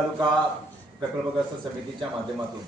तालुका प्रकल्पग्रस्त समितीच्या माध्यमातून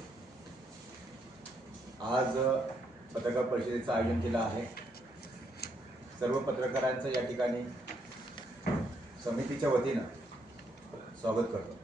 आज पत्रकार परिषदेचं आयोजन केलं आहे. सर्व पत्रकारांचं या ठिकाणी समितीच्या वतीनं स्वागत करतो.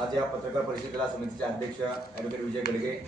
आज या पत्रकार परिषदेला समितीचे अध्यक्ष ॲडव्होकेट विजय गडगे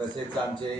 तसेच आमचे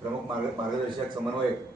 प्रमुख मार्ग मार्गदर्शक समन्वयक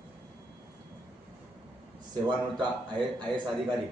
सेवानुता आय आय एस अधिकारी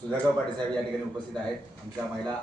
सुधाकर पाटील साहेब या ठिकाणी उपस्थित आहेत. आमच्या महिला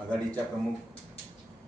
आघाडीच्या प्रमुख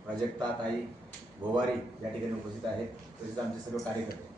प्राजक्ता ताई गोवारी या ठिकाणी उपस्थित आहेत. तसेच आमचे सर्व कार्यकर्ते.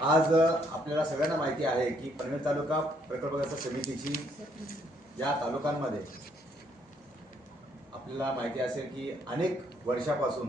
आज आपल्याला सगळ्यांना माहिती आहे की पनवेल तालुका प्रकल्पग्रस्त समितीची या तालुक्यांमध्ये आपल्याला माहिती असेल की अनेक वर्षापासून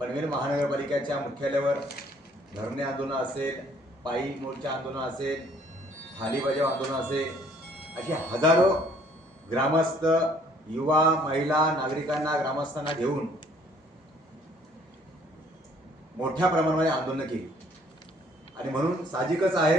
पनवेल महानगरपालिकेच्या मुख्यालयावर धरणे आंदोलन असेल पायी मोर्चा आंदोलन असेल थाली आंदोलन असे. अशी हजारो ग्रामस्थ युवा महिला नागरिकांना ग्रामस्थांना घेऊन मोठ्या प्रमाणामध्ये आंदोलनं केली. आणि म्हणून साहजिकच आहे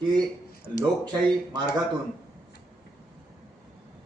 की लोकशाही मार्गातून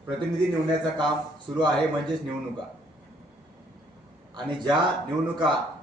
प्रतिनिधी निवडण्याचं काम सुरू आहे म्हणजेच निवडणुका. आणि ज्या निवडणुका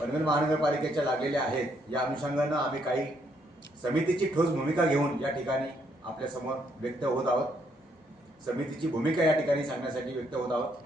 पनवेल महानगरपालिकेच्या लागलेल्या आहेत या अनुषंगानं आम्ही काही समितीची ठोस भूमिका घेऊन या ठिकाणी आपल्यासमोर व्यक्त होत आहोत. समितीची भूमिका या ठिकाणी सांगण्यासाठी व्यक्त होत आहोत.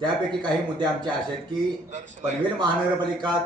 त्यापैकी काही मुद्दे आमचे असे आहेत की पनवेल महानगरपालिका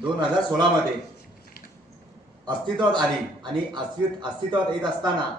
दोन हजार सोळामध्ये अस्तित्वात आली आणि अस्तित्व अस्तित्वात येत असताना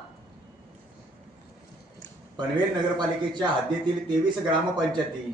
पनवेल नगरपालिकेच्या हद्दीतील तेवीस ग्रामपंचायती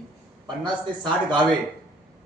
पन्नास ते साठ गावे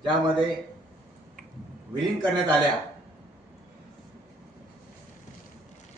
ज्यामध्ये विलीन करण्यात आल्या.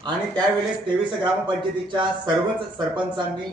आणि त्यावेळेस तेवीस ग्रामपंचायतीच्या सर्वच सरपंचांनी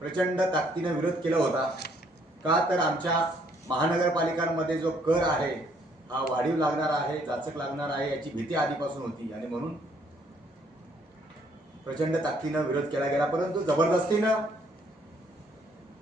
प्रचंड ताकदीनं विरोध केला होता. का तर आमच्या महानगरपालिकांमध्ये जो कर आहे हा वाढीव लागणार आहे जाचक लागणार आहे याची भीती आधीपासून होती. आणि म्हणून प्रचंड ताकदीनं विरोध केला गेला. परंतु जबरदस्तीनं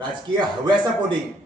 राजकीय हव्यासापोटी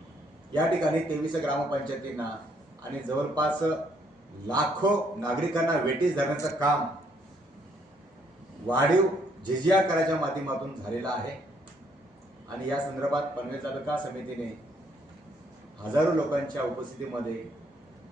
या ठिकाणी तेवीस ग्रामपंचायतींना आणि जवळपास लाखो नागरिकांना वेटीस धरण्याचं काम वाढीव झिजिया कराच्या माध्यमातून झालेला आहे. आणि या संदर्भात पनवेल तालुका समितीने हजारो लोकांच्या उपस्थितीमध्ये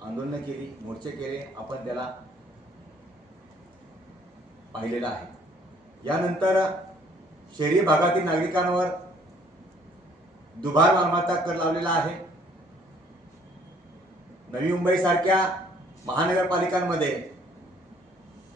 आंदोलनं केली मोर्चे केले आपण त्याला पाहिलेलं आहे. यानंतर शहरी भागातील नागरिकांवर दुबार मालमत्ता कर लावलेला आहे. नवी मुंबई सारख्या महानगरपालिकांमध्ये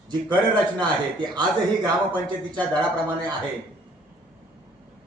जी कर रचना आहे ती आजही ग्रामपंचायतीच्या दराप्रमाणे आहे.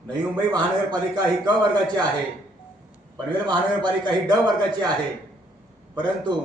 नवी मुंबई महानगरपालिका ही क वर्गाची आहे पनवेल महानगरपालिका ही ड वर्गाची आहे. परंतु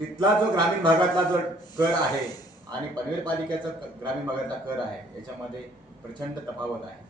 तिथला जो ग्रामीण भागातला जो कर आहे आणि पनवेल पालिकेचा ग्रामीण भागातला कर आहे याच्यामध्ये प्रचंड तफावत आहे.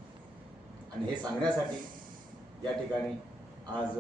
आणि हे सांगण्यासाठी या ठिकाणी आज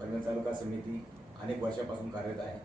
पनवेल तालुका समिती अनेक वर्षापासून कार्यरत आहे.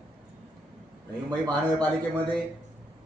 नवी मुंबई महानगरपालिकेमध्ये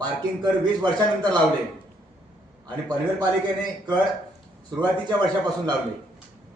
पार्किंग कर वीस वर्षानंतर लावले. आणि पनवेल पालिकेने कर सुरुवातीच्या वर्षापासून लावले.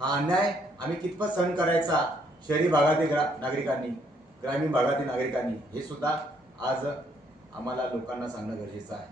हा अन्याय आम्ही कितपत सहन करायचा शहरी भागातील ग्रा नागरिकांनी ग्रामीण भागातील नागरिकांनी हे सुद्धा आज आम्हाला लोकांना सांगणं गरजेचं आहे.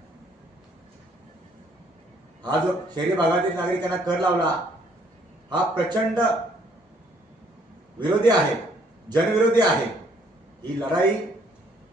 हा जो शहरी भागातील नागरिकांना कर लावला हा प्रचंड विरोधी आहे जनविरोधी आहे. ही लढाई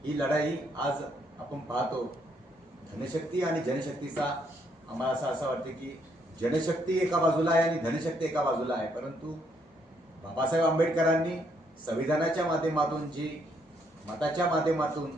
ही लढाई आज आपण पाहतो. धनशक्ती आणि जनशक्तीचा आम्हाला असं असं वाटतं की जनशक्ती एका बाजूला आहे आणि धनशक्ती एका बाजूला आहे. परंतु बाबासाहेब आंबेडकरांनी संविधानाच्या माध्यमातून जी मताच्या माध्यमातून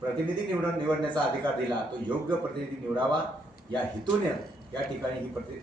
प्रतिनिधी निवडून निवडण्याचा अधिकार दिला तो योग्य प्रतिनिधी निवडावा या हेतूने या ठिकाणी ही प्रति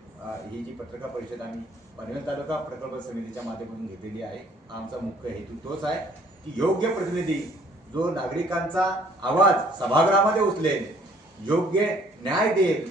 ही जी पत्रकार परिषद आम्ही पनवेल तालुका प्रकल्प समितीच्या माध्यमातून घेतलेली आहे. हा आमचा मुख्य हेतू तोच आहे की योग्य प्रतिनिधी जो नागरिकांचा आवाज सभागृहामध्ये उचलेल योग्य न्याय देईल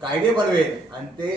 कायदे बनवेल आणि ते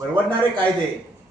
परवडणारे कायदे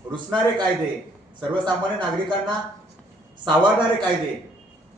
रुसणारे कायदे सर्वसामान्य नागरिकांना सावरणारे कायदे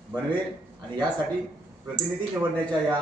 बनवेल आणि यासाठी प्रतिनिधी निवडण्याच्या या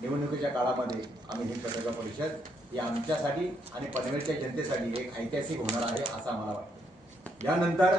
निवडणुकीच्या काळामध्ये आम्ही ही पत्रकार परिषद हे आमच्यासाठी आणि पनवेलच्या जनतेसाठी एक ऐतिहासिक होणार आहे असं आम्हाला वाटतं. यानंतर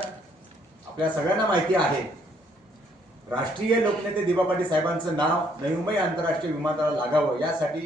आपल्या सगळ्यांना माहिती आहे राष्ट्रीय लोकनेते दिबा पाटील साहेबांचं नाव नवी मुंबई आंतरराष्ट्रीय विमानतळाला लागावं यासाठी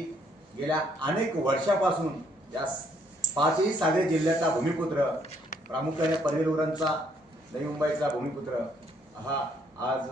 गेल्या अनेक वर्षापासून या पाचही सागरी जिल्ह्यातला भूमिपुत्र प्रामुख्याने पनवेलवरांचा नवी मुंबईचा भूमिपुत्र हा आज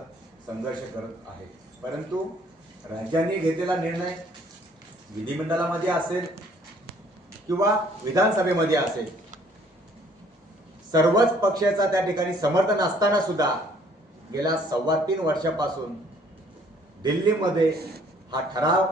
संघर्ष करत आहे. परंतु राज्यांनी घेतलेला निर्णय विधिमंडळामध्ये असेल किंवा विधानसभेमध्ये असेल. सर्वच पक्षाचा त्या ठिकाणी समर्थन असताना सुद्धा गेल्या सव्वा तीन वर्षापासून दिल्लीमध्ये हा ठराव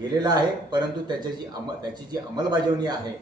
गेलेला आहे. परंतु त्याच्याची अम त्याची जी अंमलबजावणी आहे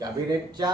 कॅबिनेटच्या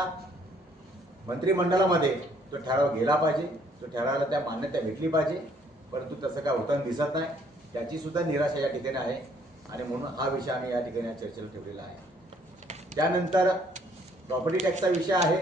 मंत्रिमंडळामध्ये तो ठराव गेला पाहिजे. तो ठरावाला त्या मान्यता भेटली पाहिजे. परंतु तसं काय होताना दिसत नाही. त्याची सुद्धा निराशा या ठिकाणी आहे. आणि म्हणून हा विषय आम्ही या ठिकाणी चर्चेला ठेवलेला आहे. त्यानंतर प्रॉपर्टी टॅक्सचा विषय आहे.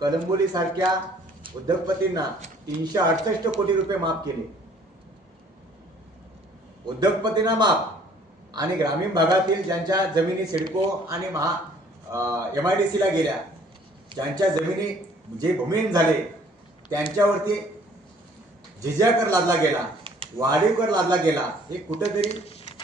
कलंबोलीसारख्या उद्योगपतींना तीनशे अडसष्ट कोटी रुपये माफ केले. उद्योगपतींना माफ. आणि ग्रामीण भागातील ज्यांच्या जमिनी सिडको आणि महा एम आय डी सीला गेल्या ज्यांच्या जमिनी जे भूमिहीन झाले त्यांच्यावरती जिज्या कर लादला गेला वाढीव कर लादला गेला हे कुठेतरी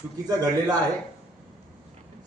चुकीचं घडलेलं आहे.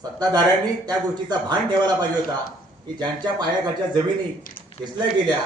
सत्ताधाऱ्यांनी त्या गोष्टीचा भान ठेवायला पाहिजे होता की ज्यांच्या पायाखालच्या जमिनी खेचल्या गेल्या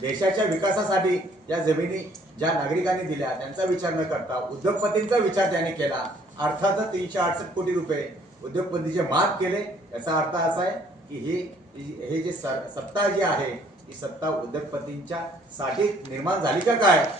देशाच्या विकासासाठी या जमिनी ज्या नागरिकांनी दिल्या त्यांचा विचार न करता उद्योगपतींचा विचार त्यांनी केला. अर्थातच तीनशे अडसष्ट कोटी रुपये उद्योगपतीचे माफ केले. याचा अर्थ असा आहे की हे हे जे स- सत्ता जी आहे ही सत्ता उद्योगपतींच्या साठी निर्माण झाली का काय?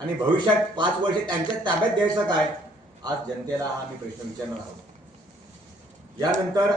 आणि भविष्यात पाच वर्षे त्यांच्या ताब्यात द्यायचं काय? आज जनतेला हा आम्ही प्रश्न विचारणार आहोत. यानंतर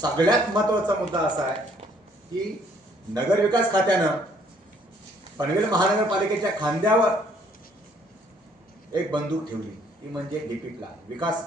सगळ्यात महत्त्वाचा मुद्दा असा आहे की नगरविकास खात्यानं पनवेल महानगरपालिकेच्या खांद्यावर एक बंदूक ठेवली. ती म्हणजे डीपी प्लॅन विकास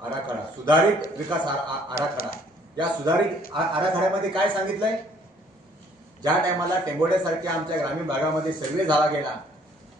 आराखडा सुधारित विकास आ- आराखडा. या सुधारित आ- आराखड्यामध्ये काय सांगितलंय? ज्या टायमाला टेंबोड्यासारख्या आमच्या ग्रामीण भागामध्ये सर्वे झाला गेला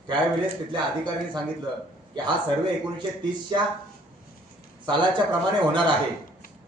त्यावेळेस तिथल्या अधिकाऱ्यांनी सांगितलं की हा सर्वे एकोणीसशे तीसच्या सालाच्या प्रमाणे होणार आहे.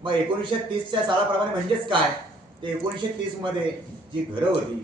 मग एकोणीसशे तीसच्या सालाप्रमाणे म्हणजेच काय? ते एकोणीसशे तीसमध्ये जी घरं होती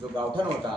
जो गावठण होता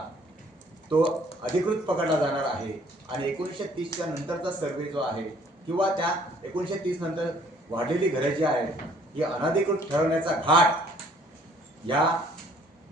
तो अधिकृत पकडला जाणार आहे. आणि एकोणीसशे तीसच्या नंतरचा सर्वे जो आहे किंवा त्या एकोणीसशे तीस नंतर वाढलेली घरं जी आहेत ही अनधिकृत ठरवण्याचा घाट या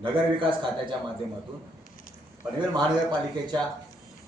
नगरविकास खात्याच्या माध्यमातून पनवेल महानगरपालिकेच्या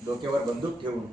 डोक्यावर बंदूक ठेवून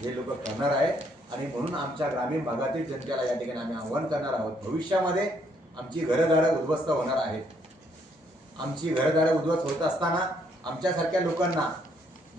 हे लोक करणार आहेत. आणि म्हणून आमच्या ग्रामीण भागातील जनतेला या ठिकाणी आम्ही आव्हान करणार आहोत. भविष्यामध्ये आमची घरदारं उद्ध्वस्त होणार आहेत. आमची घरदारं उद्ध्वस्त होत असताना आमच्यासारख्या लोकांना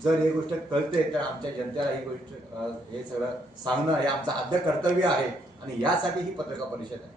जर ही गोष्ट कळते तर आमच्या जनतेला ही गोष्ट हे सगळं सांगणं हे आमचं आद्य कर्तव्य आहे आणि यासाठी ही पत्रकार परिषद आहे.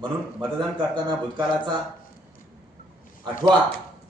म्हणून मतदान करताना भूतकाळाचा आठवा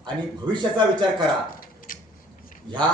आणि भविष्याचा विचार करा. ह्या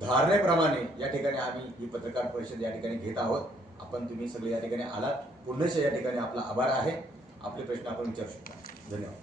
धारणेप्रमाणे या ठिकाणी आम्ही ही पत्रकार परिषद या ठिकाणी घेत आहोत. आपण तुम्ही सगळे या ठिकाणी आलात. पुन्हा या ठिकाणी आपला आभार आहे. आपले प्रश्न आपण विचारू शकता. धन्यवाद.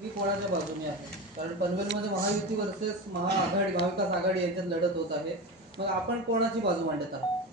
मी कोणाच्या बाजूने आहे? कारण पनवेलमध्ये महायुती वर्सेस महाआघाडी महाविकास आघाडी यांच्यात लढत होत आहे. मग आपण कोणाची बाजू मांडत आहात?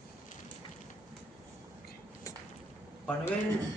पनवेल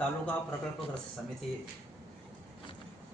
तालुका प्रकल्पग्रस्त समिती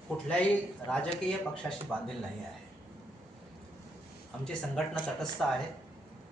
कुठल्याही राजकीय पक्षाशी बांधील नाही आहे. आमची संघटना तटस्थ आहे.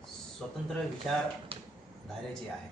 स्वतंत्र विचारधारेची आहे.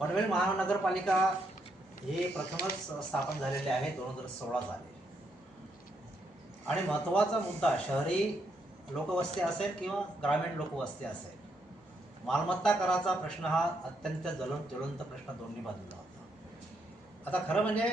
पनवेल महानगरपालिका हे प्रथमच स्थापन झालेले आहे. दोन हजार सोळा साली. आणि महत्त्वाचा मुद्दा शहरी लोकवस्ती असेल किंवा ग्रामीण लोकवस्ती असेल मालमत्ता कराचा प्रश्न हा अत्यंत ज्वलन ज्वलंत प्रश्न दोन्ही बाजूला होता. आता खरं म्हणजे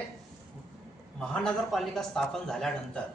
महानगरपालिका स्थापन झाल्यानंतर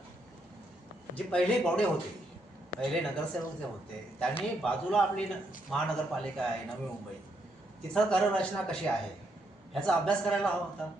जी पहिली बॉडी होते पहिले नगरसेवक जे होते त्यांनी बाजूला आपली महानगरपालिका आहे नवी मुंबई तिथं कररचना कशी आहे ह्याचा अभ्यास करायला हवा होता.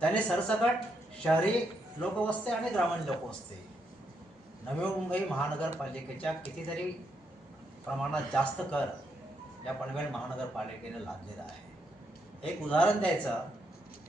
त्याने सरसकट शहरी लोकवस्ते आणि ग्रामीण लोकवस्ते नवी मुंबई महानगरपालिकेच्या कितीतरी प्रमाणात जास्त कर या पनवेल महानगरपालिकेने लादलेला आहे. एक उदाहरण द्यायचं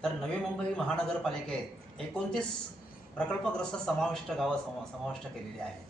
तर नवी मुंबई महानगरपालिकेत एकोणतीस प्रकल्पग्रस्त समाविष्ट गावं समा समाविष्ट केलेली आहेत.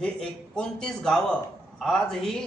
हे एकोणतीस गावं आजही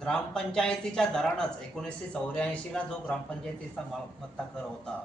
ग्रामपंचायतीच्या दरानंच एकोणीसशे चौऱ्याऐंशीला जो ग्रामपंचायतीचा मालमत्ता कर होता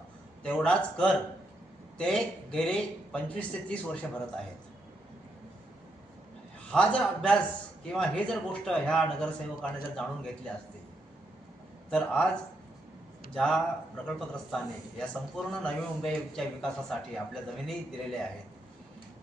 तेवढाच कर ते गेले पंचवीस ते तीस वर्ष भरत आहेत. हा जर अभ्यास किंवा हे जर गोष्ट ह्या नगरसेवकाने जर जाणून घेतली असती तर आज ज्या प्रकल्पग्रस्तांनी या संपूर्ण नवी मुंबईच्या विकासासाठी आपल्या जमिनी दिलेल्या आहेत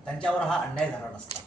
त्यांच्यावर हा अन्याय झाला नसता.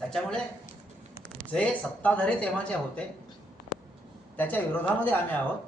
त्याच्यामुळे जे सत्ताधारी तेव्हाचे होते त्याच्या विरोधामध्ये आम्ही आहोत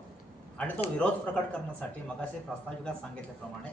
आणि तो विरोध प्रकट करण्यासाठी मगाशी प्रास्ताविकात सांगितल्याप्रमाणे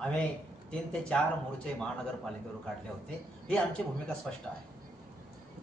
आम्ही तीन ते चार मोर्चे महानगरपालिकेवर काढले होते. ही आमची भूमिका स्पष्ट आहे.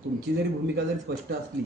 तुमची जरी भूमिका जरी स्पष्ट असली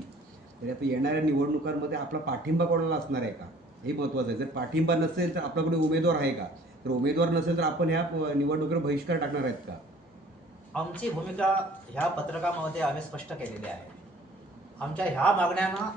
तरी आता येणाऱ्या निवडणुकांमध्ये आपला पाठिंबा कोणाला असणार आहे का? हे महत्वाचं आहे. जर पाठिंबा नसेल तर आपल्याकडे उमेदवार आहे का? तर उमेदवार नसेल तर आपण ह्या निवडणुकीवर बहिष्कार टाकणार आहेत का? आमची भूमिका ह्या पत्रकामध्ये आम्ही स्पष्ट केलेली आहे. आमच्या ह्या मागण्यांना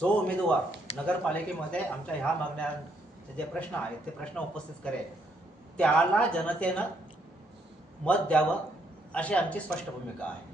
जो उमेदवार नगरपालिकेमध्ये आमच्या ह्या मागण्यांचे जे प्रश्न आहेत ते प्रश्न उपस्थित करेल त्याला जनतेनं मत द्यावं अशी आमची स्पष्ट भूमिका आहे.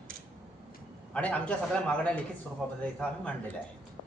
आणि आमच्या सगळ्या मागण्या लिखित स्वरूपामध्ये इथं आम्ही मांडलेल्या आहेत.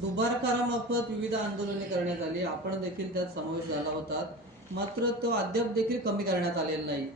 दुबारकारामार्फत विविध आंदोलने करण्यात आली. आपण देखील त्यात समावेश झाला होता. मात्र तो अद्याप देखील कमी करण्यात आलेला नाही.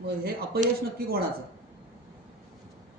मग हे अपयश नक्की कोणाचं?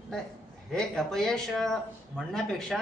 नाही हे अपयश म्हणण्यापेक्षा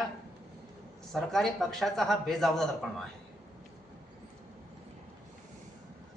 सरकारी पक्षाचा हा बेजबाबदारपणा आहे.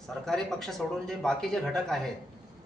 सरकारी पक्ष सोडून जे बाकी जे घटक आहेत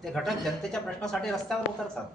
ते घटक जनतेच्या प्रश्नासाठी रस्त्यावर उतरतात.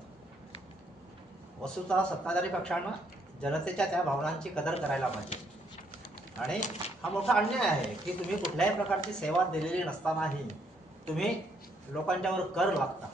वस्तुतः सत्ताधारी पक्षांना जनतेच्या त्या भावनांची कदर करायला पाहिजे. आणि हा मोठा अन्याय आहे की तुम्ही कुठल्याही प्रकारची सेवा दिलेली नसतानाही तुम्ही लोकांच्यावर कर लागता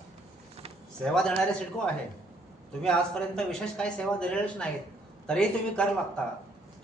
सेवा देणारे सिडको आहे. तुम्ही आजपर्यंत विशेष काही सेवा दिलेल्याच नाहीत तरीही तुम्ही कर लागता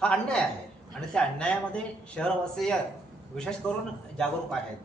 हा अन्याय आहे. आणि त्या अन्यायामध्ये शहरवासीय विशेष करून जागरूक आहेत.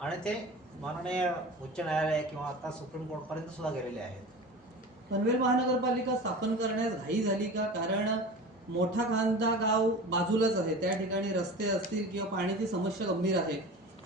आणि ते माननीय उच्च न्यायालय किंवा आता सुप्रीम कोर्टपर्यंत सुद्धा गेलेले आहेत. पनवेल महानगरपालिका स्थापन करण्यास घाई झाली का? कारण मोठा खांदा गाव बाजूलाच आहे. त्या ठिकाणी रस्ते असतील किंवा पाण्याची समस्या गंभीर आहे.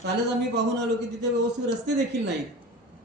कालच आम्ही पाहून आलो की तिथे व्यवस्थित रस्ते देखील नाहीत.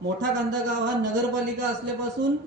मोठा कांदा गाव हा नगरपालिका असल्यापासून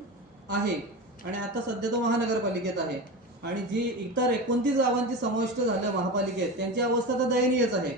आहे आणि आता सध्या तो महानगरपालिकेत आहे. आणि जी इतर एकोणतीस गावांची समाविष्ट झाल्या महापालिकेत त्यांची अवस्था तर दयनीयच आहे.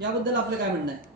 याबद्दल आपलं काय म्हणणं आहे?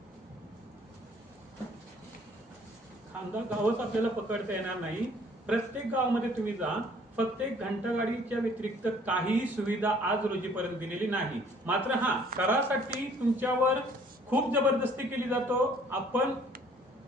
खांदा गावच आपल्याला पकडता येणार नाही. प्रत्येक गावामध्ये तुम्ही जा. फक्त एक घंटागाडीच्या व्यतिरिक्त काहीही सुविधा आज रोजीपर्यंत दिलेली नाही. मात्र हा करासाठी तुमच्यावर खूप जबरदस्ती केली जातो. आपण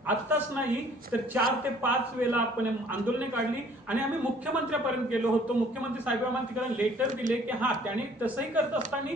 आत्ताच नाही तर चार ते पाच वेळा आपण आंदोलने काढली आणि आम्ही मुख्यमंत्र्यापर्यंत गेलो होतो. मुख्यमंत्री साहेब आम्हाला तिकडे लेटर दिले की हा त्याने तसंही करत असताना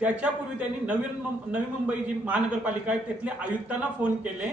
त्याच्यापूर्वी त्यांनी नवीन नवी मुंबई जी महानगरपालिका आहे तिथल्या आयुक्तांना फोन केले.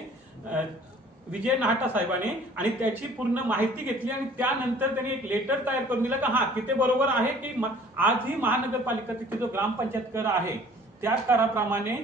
विजय नाहटा साहेबांनी आणि त्याची पूर्ण माहिती घेतली आणि त्यानंतर त्यांनी एक लेटर तयार करून दिलं का हा तिथे बरोबर आहे की आजही महानगरपालिका तिथे जो ग्रामपंचायत कर आहे त्या कराप्रमाणे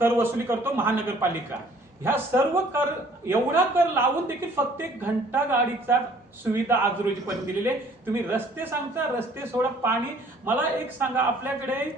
कर वसुली करतो महानगरपालिका. ह्या सर्व कर एवढा कर लावून देखील फक्त एक घंटा गाडीचा सुविधा आज रोजीपर्यंत दिलेली आहे. तुम्ही रस्ते सांगता रस्ते सोडा पाणी. मला एक सांगा आपल्याकडे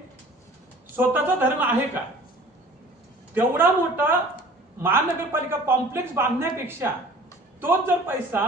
स्वतःचं धरण आहे का? तेवढा मोठा महानगरपालिका कॉम्प्लेक्स बांधण्यापेक्षा तोच जर पैसा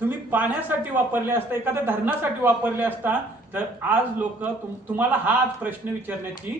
तुम्ही पाण्यासाठी वापरले असता एखाद्या धरणासाठी वापरले असता तर आज लोक तुम्हाला हा प्रश्न विचारण्याची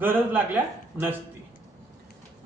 गरज लागल्या नसती.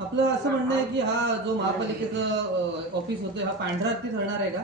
आपलं असं म्हणणं आहे की हा जो महापालिकेचं ऑफिस होतं हा पांढरा हत्ती ठरणार आहे का?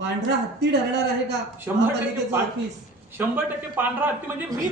पांढरा हत्ती ठरणार आहे का शंभर टक्के ऑफिस शंभर टक्के पांढरा हत्ती म्हणजे मी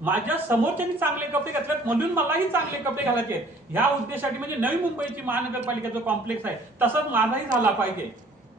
माझ्या समोरच्यांनी चांगले कपडे घातलेत म्हणून मलाही चांगले कपडे घालायचे. ह्या उद्देशासाठी म्हणजे नवी मुंबईची महानगरपालिका जो कॉम्प्लेक्स आहे. तसाच माझाही झाला पाहिजे.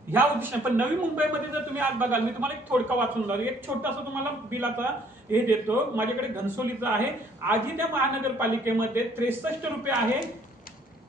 ह्या उद्देशाने. पण नवी मुंबईमध्ये जर तुम्ही आज बघाल मी तुम्हाला एक थोडका वाचून जाऊ एक छोटासा तुम्हाला बिलाचा हे देतो. माझ्याकडे घनसोलीचा आहे. आधी त्या महानगरपालिकेमध्ये त्रेसष्ट रुपये आहे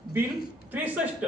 बिल. त्रेसष्ट.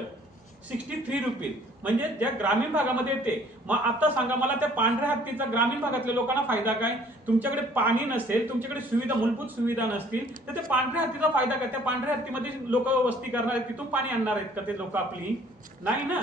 Sixty three rupees. म्हणजे ज्या ग्रामीण भागामध्ये येते मग आता सांगा मला त्या पांढऱ्या हत्तीचा ग्रामीण भागातल्या लोकांना फायदा काय? तुमच्याकडे पाणी नसेल तुमच्याकडे सुविधा मूलभूत सुविधा नसतील तर त्या पांढऱ्या हत्तीचा फायदा काय? त्या पांढऱ्या हत्तीमध्ये लोक वस्ती करणार आहेत तिथून पाणी आणणार आहेत का ते लोक आपली? नाही ना.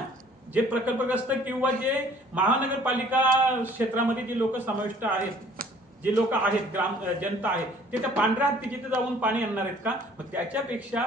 जे प्रकल्पग्रस्त किंवा जे महानगरपालिका क्षेत्रामध्ये जे लोक समाविष्ट आहेत जे लोक आहेत ग्राम जनता आहे ते त्या पांढऱ्या हत्ती जिथे जाऊन पाणी आणणार आहेत का? मग त्याच्यापेक्षा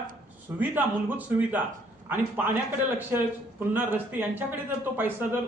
सुविधा मूलभूत सुविधा आणि पाण्याकडे लक्ष पुन्हा रस्ते यांच्याकडे जर तो पैसा जर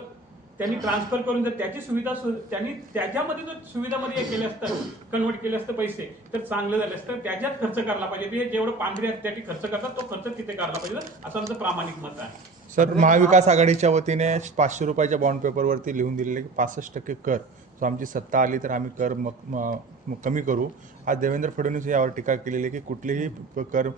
त्यांनी ट्रान्सफर करून जर त्याची सुविधा सु- त्यांनी त्याच्यामध्ये जर सुविधामध्ये हे केले असतं कन्वर्ट केले असतं पैसे तर चांगलं झालं असतं. त्याच्यात खर्च करायला पाहिजे. ते जेवढं पांढरे त्यासाठी खर्च करतात तो खर्च तिथे करायला पाहिजे. असं आमचं प्रामाणिक मत आहे. सर महाविकास आघाडीच्या वतीने पाचशे रुपयाच्या बॉन्ड पेपरवरती लिहून दिलेले की पासष्ट टक्के कर. सो आमची सत्ता आली तर आम्ही कर मग कमी करू. आज देवेंद्र फडणवीस यावर टीका केलेली आहे की कुठलेही कर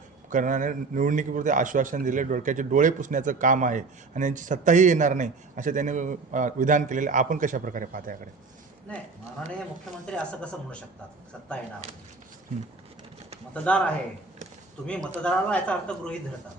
करणाऱ्या निवडणुकीपुरते आश्वासन दिले डोळक्याचे डोळे पुसण्याचं काम आहे आणि यांची सत्ताही येणार नाही असे त्याने विधान केलेले आपण कशा प्रकारे पाहता याकडे? नाही माननीय मुख्यमंत्री असं कसं म्हणू शकतात? सत्ता येणार. मतदार आहे. तुम्ही मतदाराला याचा अर्थ गृहीत धरता.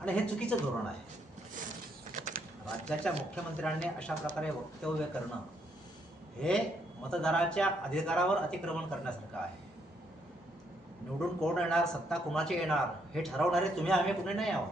आणि हे चुकीचं धोरण आहे. राज्याच्या मुख्यमंत्र्यांनी अशा प्रकारे वक्तव्य करणं हे मतदाराच्या अधिकारावर अतिक्रमण करण्यासारखं आहे. निवडून कोण येणार सत्ता कुणाची येणार हे ठरवणारे तुम्ही आम्ही कुठे नाही आहोत.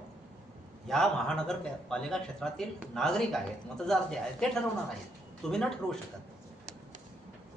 या महानगर पालिका क्षेत्रातील नागरिक आहेत मतदार जे आहेत ते ठरवणार आहेत. तुम्ही न ठरवू शकत.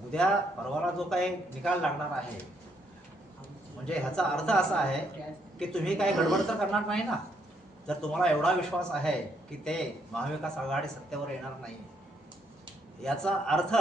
उद्या परवाला जो काही निकाल लागणार आहे म्हणजे ह्याचा अर्थ असा आहे की तुम्ही काही गडबड तर करणार नाही ना? जर तुम्हाला एवढा विश्वास आहे की ते महाविकास आघाडी सत्तेवर येणार नाही याचा अर्थ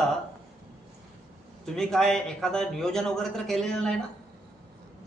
तुम्ही काय एखादं नियोजन वगैरे तर केलेलं नाही ना?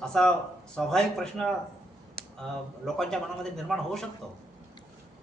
असा स्वाभाविक प्रश्न लोकांच्या मनामध्ये निर्माण होऊ शकतो.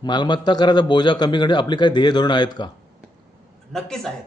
मालमत्ता कराचा बोजा कमी करणे आपली काही ध्येय धोरण आहेत का? नक्कीच आहेत.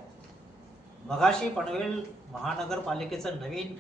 मगाशी पनवेल महानगरपालिकेचं नवीन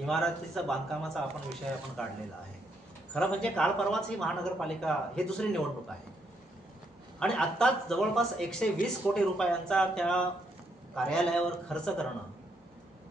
इमारतीचं बांधकामाचा आपण विषय आपण काढलेला आहे. खरं म्हणजे काल परवाच ही महानगरपालिका ही दुसरी निवडणूक आहे. आणि आत्ताच जवळपास एकशे वीस कोटी रुपयांचा त्या कार्यालयावर खर्च करणं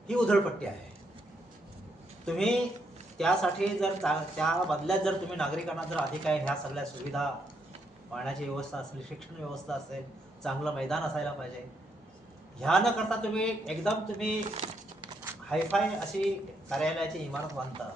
ही उधळपट्टी आहे. तुम्ही त्यासाठी जर त्या बदल्यात जर तुम्ही नागरिकांना जर अधिक आहे ह्या सगळ्या सुविधा पाण्याची व्यवस्था असेल शिक्षण व्यवस्था असेल चांगलं मैदान असायला पाहिजे. ह्या न करता तुम्ही एकदम तुम्ही हायफाय अशी कार्यालयाची इमारत बांधता.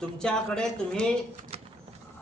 तुमच्याकडे तुम्ही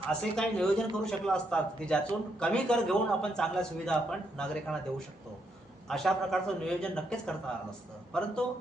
असे काही नियोजन करू शकला असतात की ज्यातून कमी कर घेऊन आपण चांगल्या सुविधा आपण नागरिकांना देऊ शकतो. अशा प्रकारचं नियोजन नक्कीच करता आलं असतं. परंतु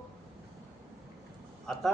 आता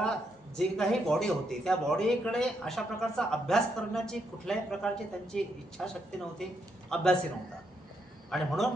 जे काही बॉडी होती त्या बॉडीकडे अशा प्रकारचा अभ्यास करण्याची कुठल्याही प्रकारची त्यांची इच्छाशक्ती नव्हती अभ्यासही नव्हता. आणि म्हणून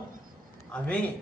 आम्ही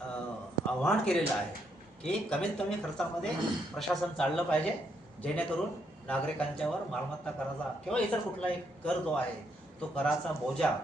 आव्हान केलेलं आहे की कमीत कमी खर्चामध्ये प्रशासन चाललं पाहिजे जेणेकरून नागरिकांच्यावर मालमत्ता कराचा किंवा इतर कुठलाही कर जो आहे तो कराचा बोजा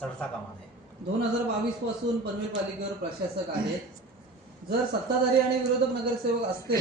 चढता कामा नये. दोन हजार बावीसपासून पनवेल पालिकेवर प्रशासक आहेत. जर सत्ताधारी आणि विरोधक नगरसेवक असते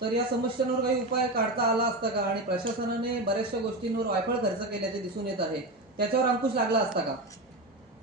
तर या समस्यांवर काही उपाय काढता आला असता का? आणि प्रशासनाने बऱ्याचशा गोष्टींवर वायफळ खर्च केल्याचे दिसून येत आहे. त्याच्यावर अंकुश लागला असता का?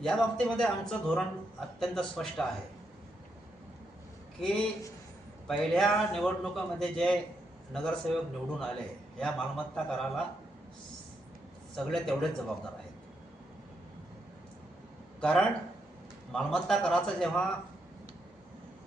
या बाबतीमध्ये आमचं धोरण अत्यंत स्पष्ट आहे. की पहिल्या निवडणुकामध्ये जे नगरसेवक निवडून आले या मालमत्ता कराला सगळे तेवढेच जबाबदार आहेत. कारण मालमत्ता कराचा जेव्हा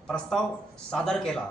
प्रस्ताव सादर केला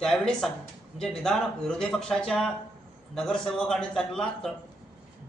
त्यावेळी सांग म्हणजे निदान विरोधी पक्षाच्या नगरसेवकाने त्यांना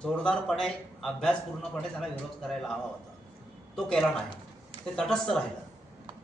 जोरदारपणे अभ्यास पूर्णपणे त्याला विरोध करायला हवा होता. तो केला नाही. ते तटस्थ राहिलं.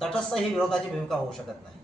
तटस्थ ही विरोधाची भूमिका होऊ शकत नाही.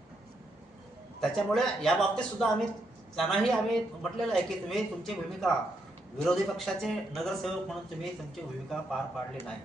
त्याच्यामुळे या बाबतीत सुद्धा आम्ही त्यांनाही आम्ही म्हटलेलं आहे की तुम्ही तुमची भूमिका विरोधी पक्षाचे नगरसेवक म्हणून तुम्ही तुमची भूमिका पार पाडली नाही.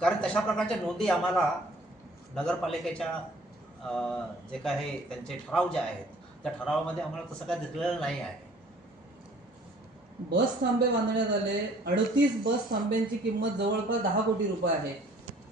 कारण तशा प्रकारच्या नोंदी आम्हाला नगरपालिकेच्या जे काही त्यांचे ठराव जे आहेत त्या ठरावामध्ये आम्हाला तसं काय दिसलेलं नाही आहे. बस थांबे बांधण्यात आले. अडतीस बस थांब्यांची किंमत जवळपास दहा कोटी रुपये आहे.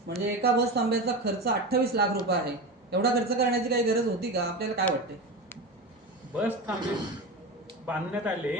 म्हणजे एका बस थांब्याचा खर्च अठ्ठावीस लाख रुपये आहे. एवढा खर्च करण्याची काही गरज होती का? आपल्याला काय वाटते बस थांबे बांधण्यात आले.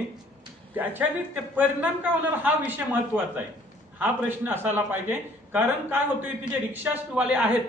त्याच्याने ते परिणाम काय होणार हा विषय महत्त्वाचा आहे. हा प्रश्न असायला पाहिजे. कारण काय होतोय की जे रिक्षावाले आहेत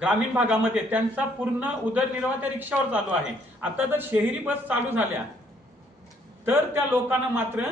ग्रामीण भागामध्ये त्यांचा पूर्ण उदरनिर्वाह त्या रिक्षावर चालू आहे. आता जर शहरी बस चालू झाल्या तर त्या लोकांना मात्र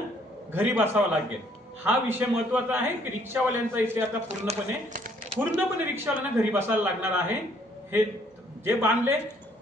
घरी बसावं लागेल. हा विषय महत्त्वाचा आहे की रिक्षावाल्यांचा इथे आता पूर्णपणे पूर्णपणे रिक्षावाल्यांना घरी बसायला लागणार आहे. हे जे बांधले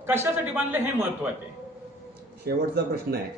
कशासाठी बांधले हे महत्त्वाचे शेवटचा प्रश्न आहे.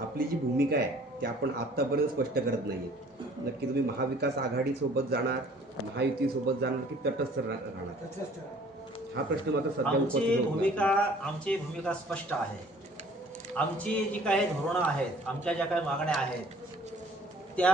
आपली जी भूमिका आहे ती आपण आत्तापर्यंत स्पष्ट करत नाही नक्की तुम्ही महाविकास आघाडीसोबत जाणार महायुतीसोबत जाणार की तटस्थ राहणार? हा प्रश्न मात्र सध्या आमची भूमिका आमची भूमिका स्पष्ट आहे. आमची जी काही धोरणं आहेत आमच्या ज्या काही मागण्या आहेत त्या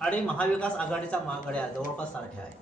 आणि महाविकास आघाडीचा महागड्या जवळपास सारख्या आहेत.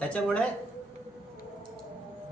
त्याच्यामुळे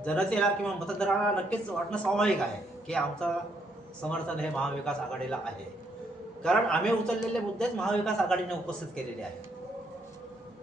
जनतेला किंवा मतदाराला नक्कीच वाटणं स्वाभाविक आहे की आमचं समर्थन हे महाविकास आघाडीला आहे. कारण आम्ही उचललेले मुद्देच महाविकास आघाडीने उपस्थित केलेले आहेत.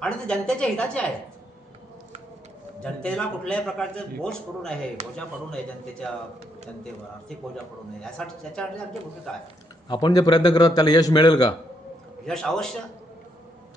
आणि ते जनतेच्या हिताचे आहेत. जनतेला कुठल्याही प्रकारचे बोज पडू नये बोजा पडू नये जनतेच्या जनतेवर आर्थिक बोजा पडू नये यासाठी त्याच्यासाठी आमची भूमिका आहे. आपण जे प्रयत्न करत त्याला यश मिळेल का? यश अवश्य.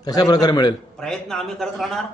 कशा प्रकारे मिळेल? प्रयत्न आम्ही करत राहणार.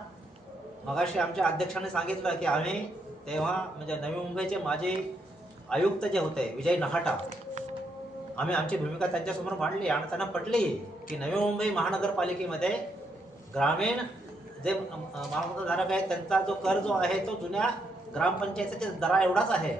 मगाशी आमच्या अध्यक्षाने सांगितलं की आम्ही तेव्हा म्हणजे नवी मुंबईचे माजी आयुक्त जे होते विजय नहाटा आम्ही आमची भूमिका त्यांच्यासमोर मांडली आणि त्यांना पटली की नवी मुंबई महानगरपालिकेमध्ये ग्रामीण जे मालमत्ताधारक आहेत त्यांचा जो कर जो आहे तो जुन्या ग्रामपंचायतीच्या दरा एवढाच आहे.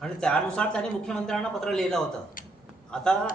आणि त्यानुसार त्यांनी मुख्यमंत्र्यांना पत्र लिहिलं होतं. आता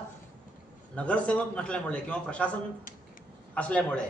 नगरसेवक नसल्यामुळे किंवा प्रशासन असल्यामुळे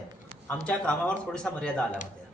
आमच्या कामावर थोडीसा मर्यादा आल्या होत्या.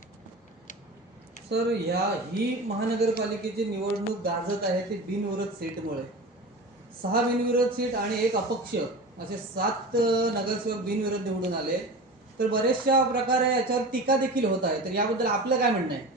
सर या ही महानगरपालिकेची निवडणूक गाजत आहे ते बिनविरोध सीटमुळे. सहा बिनविरोध सीट आणि एक अपक्ष असे सात नगरसेवक बिनविरोध निवडून आले. तर बरेचशा प्रकारे याच्यावर टीका देखील होत आहे. तर याबद्दल आपलं काय म्हणणं आहे?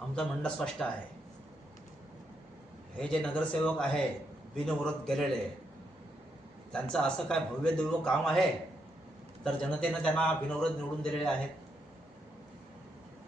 आमचं म्हणणं स्पष्ट आहे. हे जे नगरसेवक आहे बिनविरोध गेलेले त्यांचं असं काय भव्य दिव्य काम आहे? तर जनतेनं त्यांना बिनविरोध निवडून दिलेले आहेत.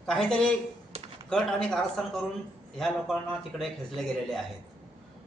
काहीतरी कट आणि कारस्थान करून ह्या लोकांना तिकडे खेचले गेलेले आहेत.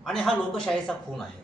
आणि हा लोकशाहीचा खून आहे.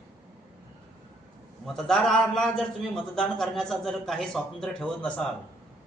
मतदाराला जर तुम्ही मतदान करण्याचा जर काही स्वातंत्र्य ठेवत नसाल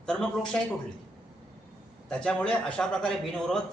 तर मग लोकशाही कुठली? त्याच्यामुळे अशा प्रकारे बिनविरोध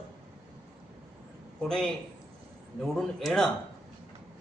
कोणी निवडून येणं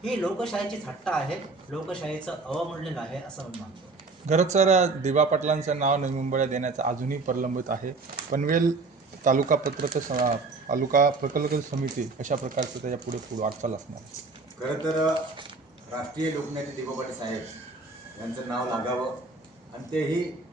ही लोकशाहीची थट्टा आहे लोकशाहीचं अवमूल्यन आहे असं मी मानतो. खरंच सर दिवा पाटलांचं नाव नवी मुंबईला देण्याचं अजूनही प्रलंबित आहे. पनवेल तालुका पत्रक स- तालुका प्रकल्प समिती अशा प्रकारचं त्याच्या पुढे पुढे वाटचाल असणार. खरं तर राष्ट्रीय लोकनेते दिगोपाटे साहेब यांचं नाव लागावं आणि तेही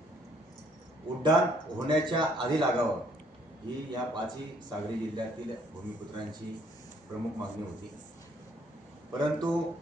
उड्डाण होण्याच्या आधी लागावं ही या पाचही सागरी जिल्ह्यातील भूमिपुत्रांची प्रमुख मागणी होती. परंतु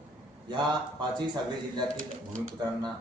या पाचही सागरी जिल्ह्यातील भूमिपुत्रांना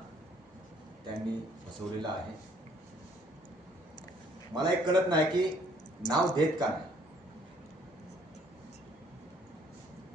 त्यांनी फसवलेलं आहे. मला एक कळत नाही की नाव देत का नाही?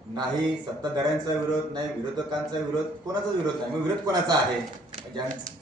नाही सत्ताधाऱ्यांचा विरोध नाही विरोधकांचा विरोध कोणाचा विरोध नाही? मग विरोध कोणाचा आहे?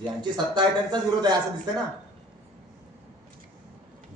ज्यांची सत्ता आहे त्यांचाच विरोध आहे असं दिसतंय ना?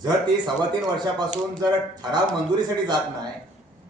जर ती सव्वा तीन वर्षापासून जर ठराव मंजुरीसाठी जात नाही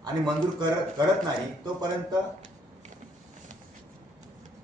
आणि मंजूर कर करत नाही तोपर्यंत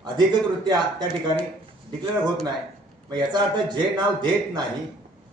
अधिकृतरित्या त्या ठिकाणी डिक्लेअर होत नाही. मग याचा अर्थ जे नाव देत नाही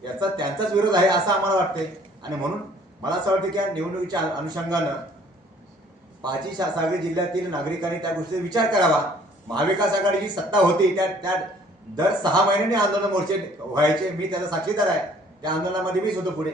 याचा त्यांचाच विरोध आहे असं आम्हाला वाटतंय. आणि म्हणून मला असं वाटतं की या निवडणुकीच्या अनुषंगानं पाची सागरी जिल्ह्यातील नागरिकांनी त्या गोष्टीचा विचार करावा. महाविकास आघाडीची सत्ता होती त्या त्या दर सहा महिन्यांनी आंदोलन मोर्चे व्हायचे. मी त्याचा साक्षीदार आहे. त्या आंदोलनामध्ये मीच होतो पुढे.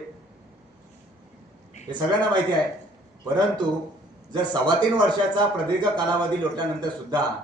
हे सगळ्यांना माहिती आहे. परंतु जर सव्वा तीन वर्षाचा प्रदीर्घ कालावधी लोटल्यानंतर सुद्धा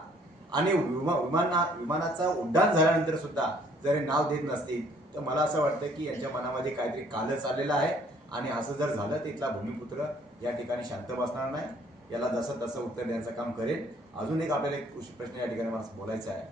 आणि विमा विमाना विमानाचा उड्डाण झाल्यानंतर सुद्धा जर हे नाव देत नसतील तर मला असं वाटतं की यांच्या मनामध्ये काहीतरी कालच चाललेलं आहे. आणि असं जर झालं तर इथला भूमिपुत्र या ठिकाणी शांत बसणार नाही. याला जसं तसं उत्तर देण्याचं काम करेल. अजून एक आपल्याला एक प्रश्न या ठिकाणी मला बोलायचा आहे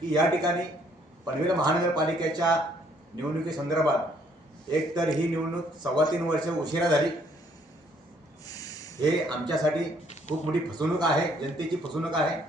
की या ठिकाणी पनवेल महानगरपालिकेच्या निवडणुकीसंदर्भात एक तर ही निवडणूक सव्वा तीन वर्ष उशिरा झाली. हे आमच्यासाठी खूप मोठी फसवणूक आहे जनतेची फसवणूक आहे.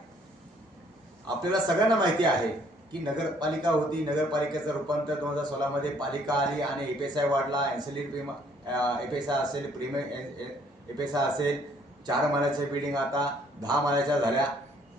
आपल्याला सगळ्यांना माहिती आहे की नगरपालिका होती. नगरपालिकेचं रूपांतर दोन हजार सोळामध्ये पालिका आली आणि एपीएसआय वाढला एन्सिलिन प्रिमा एपेसा असेल प्रीमे एपेसा असेल चार माळ्याच्या बिल्डिंग आता दहा माळ्याच्या झाल्या.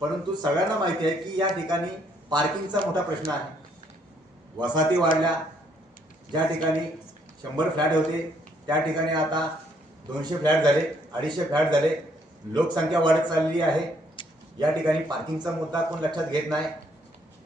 परंतु सगळ्यांना माहिती आहे की या ठिकाणी पार्किंगचा मोठा प्रश्न आहे. वसाहती वाढल्या. ज्या ठिकाणी शंभर फ्लॅट होते त्या ठिकाणी आता दोनशे फ्लॅट झाले अडीचशे फ्लॅट झाले. लोकसंख्या वाढत चालली आहे. या ठिकाणी पार्किंगचा मुद्दा कोण लक्षात घेत नाही.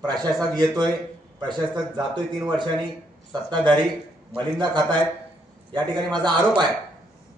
प्रशासक येतोय. प्रशासक जातोय तीन वर्षांनी. सत्ताधारी मलिंदा खात आहेत या ठिकाणी माझा आरोप आहे.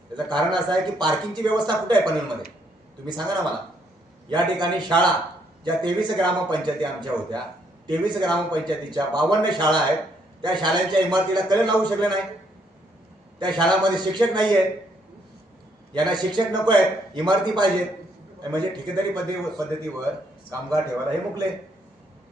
त्याचं कारण असं आहे की पार्किंगची व्यवस्था कुठे आहे पनवेलमध्ये? तुम्ही सांगा ना मला. या ठिकाणी शाळा ज्या तेवीस ग्रामपंचायती आमच्या होत्या तेवीस ग्रामपंचायतीच्या बावन्न शाळा आहेत त्या शाळांच्या इमारतीला कले लावू शकले नाही. त्या शाळांमध्ये शिक्षक नाही आहेत यांना शिक्षक नको आहेत इमारती पाहिजेत. म्हणजे ठेकेदारी पद्धती पद्धतीवर कामगार ठेवायला हे मुकले.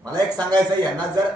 मला एक सांगायचं आहे, यांना जर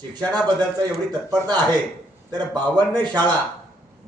शिक्षणाबद्दलचं एवढी तत्परता आहे तर बावन्न शाळा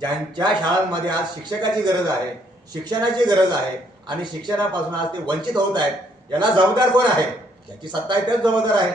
ज्यांच्या शाळांमध्ये आज शिक्षकाची गरज आहे शिक्षणाची गरज आहे आणि शिक्षणापासून आज ते वंचित होत आहेत याला जबाबदार कोण आहे? ज्याची सत्ता आहे तेच जबाबदार आहे.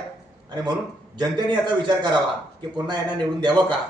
आणि म्हणून जनतेने याचा विचार करावा की पुन्हा यांना निवडून द्यावं का?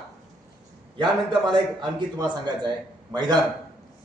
यानंतर मला एक आणखी तुम्हाला सांगायचं आहे. मैदान.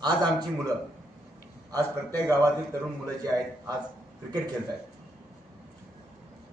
आज आमची मुलं आज प्रत्येक गावातील तरुण मुलं जी आहेत आज क्रिकेट खेळत आहेत.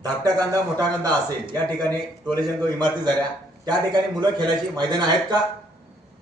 धाकटा कांदा मोठा कांदा असेल या ठिकाणी टोलेजंग इमारती झाल्या. त्या ठिकाणी मुलं खेळायची मैदान आहेत का?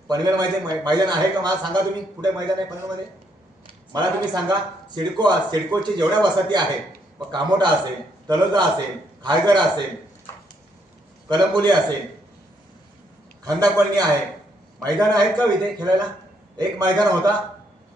पनवेल माहिती मैदान आहे का? मला सांगा तुम्ही कुठे मैदान आहे पनवेलमध्ये? मला तुम्ही सांगा सिडको सिडकोची जेवढ्या वसाहती आहेत मग कामोटा असेल तलोजा असेल खायगर असेल कलंबोली असेल खंदा कॉलनी आहे. मैदान आहेत का इथे खेळायला? एक मैदान होता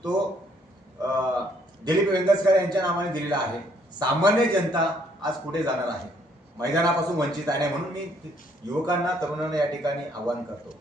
तो दिलीप वेंगसकर यांच्या नावाने दिलेला आहे. सामान्य जनता आज कुठे जाणार आहे? मैदानापासून वंचित आहे म्हणून मी युवकांना तरुणांना या ठिकाणी आवाहन करतो.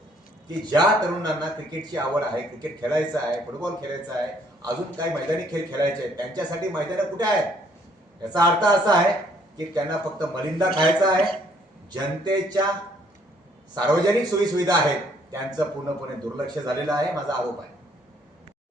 की ज्या तरुणांना क्रिकेटची आवड आहे क्रिकेट खेळायचं आहे फुटबॉल खेळायचा आहे अजून काही मैदानी खेळ खेळायचे आहेत त्यांच्यासाठी मैदानं कुठे आहेत? याचा अर्थ असा आहे की त्यांना फक्त मलिंदा खायचा आहे जनतेच्या सार्वजनिक सोयीसुविधा आहेत त्यांचं पूर्णपणे दुर्लक्ष झालेलं आहे माझा आरोप आहे.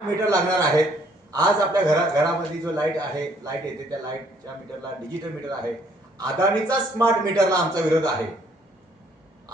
मीटर लागणार आहेत. आज आपल्या घरा घरामध्ये जो लाइट आहे लाइट येते त्या लाईटच्या मीटरला डिजिटल मीटर आहे. अदानीचा स्मार्ट मीटरला आमचा विरोध आहे.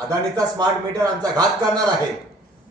अदानीचा स्मार्ट मीटर आमचा घात करणार आहे.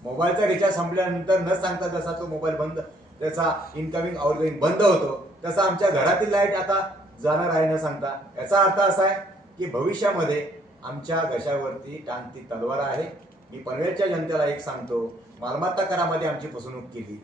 मोबाईलचा रिचार्ज संपल्यानंतर न सांगता जसा तो मोबाईल बंद त्याचा इनकमिंग आउटगोईंग बंद होतो तसा आमच्या घरातील लाइट आता जाणार आहे न सांगता. याचा अर्थ असा आहे की भविष्यामध्ये आमच्या घशावरती टांगती तलवार आहे. मी पनवेलच्या जनतेला एक सांगतो मालमत्ता करामध्ये आमची फसवणूक केली.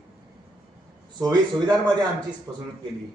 सोयी सुविधांमध्ये आमची फसवणूक केली.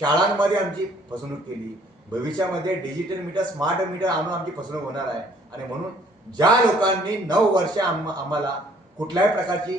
शाळांमध्ये आमची फसवणूक केली. भविष्यामध्ये डिजिटल मीटर स्मार्ट मीटर आणून आमची फसवणूक होणार आहे. आणि म्हणून ज्या लोकांनी नऊ वर्ष आम आम्हाला कुठल्याही प्रकारची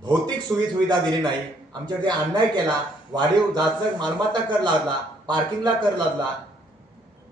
भौतिक सुविधा दिली नाही आमच्याकडे अन्याय केला वाढीव जाचक मालमत्ता कर लावला पार्किंगला कर लावला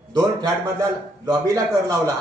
दोन फ्लॅटमधल्या लॉबीला कर लावला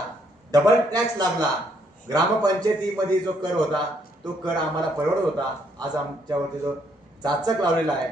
डबल टॅक्स लागला ग्रामपंचायतीमध्ये जो कर होता तो कर आम्हाला परवडत होता. आज आमच्यावरती जो जाचक लावलेला आहे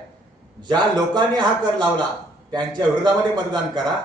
ज्या लोकांनी हा कर लावला त्यांच्या विरोधामध्ये मतदान करा.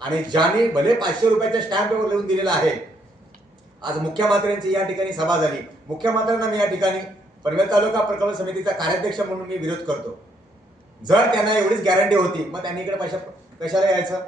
आणि ज्यांनी भले पाचशे रुपयाच्या स्टॅम्पवर लिहून दिलेला आहे आज मुख्यमंत्र्यांची या ठिकाणी सभा झाली. मुख्यमंत्र्यांना मी या ठिकाणी पनवेल तालुका प्रकल्प समितीचा कार्याध्यक्ष म्हणून मी विरोध करतो. जर त्यांना एवढीच गॅरंटी होती मग त्यांनी इकडे पैसा कशाला यायचं?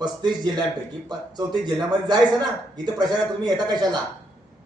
पस्तीस जिल्ह्यांपैकी चौतीस जिल्ह्यामध्ये जायचं ना? इथं प्रचारात तुम्ही येता कशाला?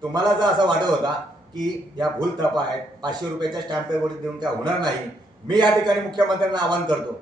तुम्हाला जर असं वाटत होता की या भूल तपा आहेत पाचशे रुपयाच्या स्टॅम्प पेपर देऊन काय होणार नाही मी या ठिकाणी मुख्यमंत्र्यांना आवाहन करतो.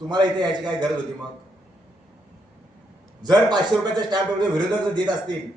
तुम्हाला इथे याची काय गरज होती मग? जर पाचशे रुपयाच्या स्टॅम्प पेपर विरोधक जर देत असतील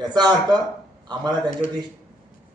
याचा अर्थ आम्हाला त्यांच्यावरती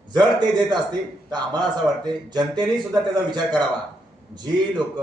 जर ते देत असतील तर आम्हाला असं वाटते जनतेने सुद्धा त्याचा विचार करावा. जी लोक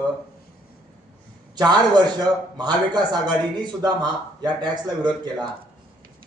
चार वर्ष महाविकास आघाडीने सुद्धा महा या टॅक्सला विरोध केला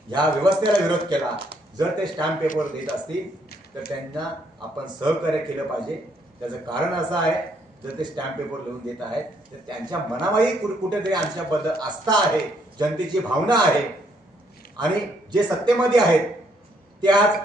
या व्यवस्थेला विरोध केला जर ते स्टॅम्प पेपर देत असतील तर त्यांना आपण सहकार्य केलं पाहिजे. त्याचं कारण असं आहे जर ते स्टॅम्प पेपर लिहून देत आहेत तर त्यांच्या मनामध्ये कुठेतरी आमच्याबद्दल आस्था आहे जनतेची भावना आहे आणि जे सत्तेमध्ये आहेत ते आज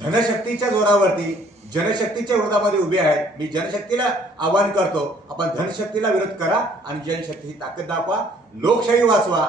धनशक्तीच्या जोरावरती जनशक्तीच्या विरोधामध्ये उभे आहेत. मी जनशक्तीला आवाहन करतो आपण धनशक्तीला विरोध करा आणि जनशक्तीची ताकद दाखवा लोकशाही वाचवा.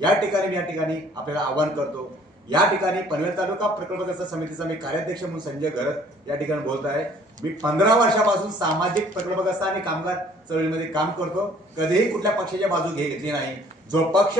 या ठिकाणी मी या ठिकाणी आपल्याला आवाहन करतो. या ठिकाणी पनवेल तालुका प्रकल्पग्रस्त समितीचा मी कार्याध्यक्ष म्हणून संजय घरत या ठिकाणी बोलत आहे. मी पंधरा वर्षापासून सामाजिक प्रकल्पग्रस्त आणि कामगार चळवळीमध्ये काम करतो. कधीही कुठल्या पक्षाच्या बाजू घे घेतली नाही. जो पक्ष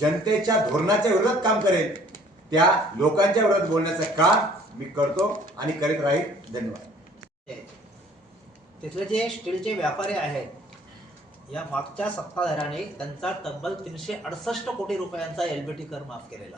जनतेच्या धोरणाच्या विरोधात काम करेल. त्या लोकांच्या विरोधात बोलण्याचं काम मी करतो आणि करीत राहील. धन्यवाद. तिथले जे स्टीलचे व्यापारी आहेत या मागच्या सत्ताधाऱ्याने त्यांचा तब्बल तीनशे अडसष्ट कोटी रुपयांचा एलबीटी कर माफ केलेला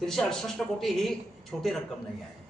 तीनशे अडसष्ट कोटी ही छोटी रक्कम नाही आहे.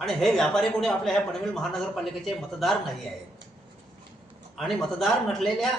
आणि हे व्यापारी कोणी आपल्या ह्या पनवेल महानगरपालिकेचे मतदार नाही आहेत. आणि मतदार नसलेल्या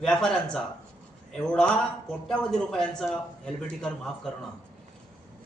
व्यापाऱ्यांचा एवढा कोट्यावधी रुपयांचा एलबीटी कर माफ करणं.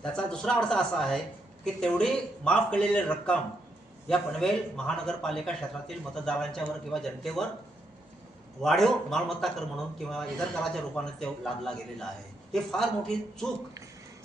त्याचा दुसरा अर्थ असा आहे की तेवढी माफ केलेली रक्कम या पनवेल महानगरपालिका क्षेत्रातील मतदारांच्यावर किंवा जनतेवर वाढीव मालमत्ता कर म्हणून किंवा इतर कराच्या रूपाने ते लादला गेलेला आहे. ही फार मोठी चूक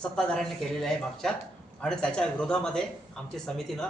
सत्ताधाऱ्यांनी केलेली आहे मागच्या आणि त्याच्या विरोधामध्ये आमची समितीनं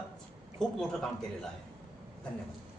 खूप मोठं काम केलेलं आहे. धन्यवाद.